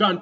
Dun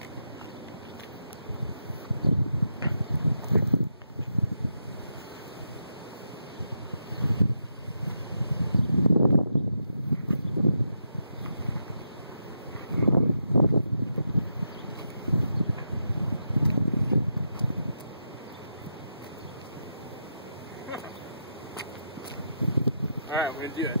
dun Alright, I'm gonna do it.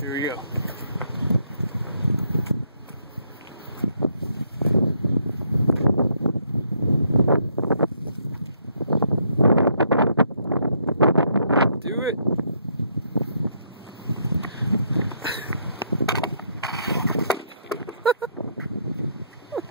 Here we go. Do it.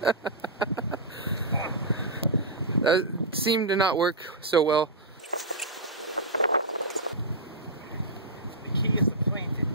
that seemed to not work so well. she is acquainted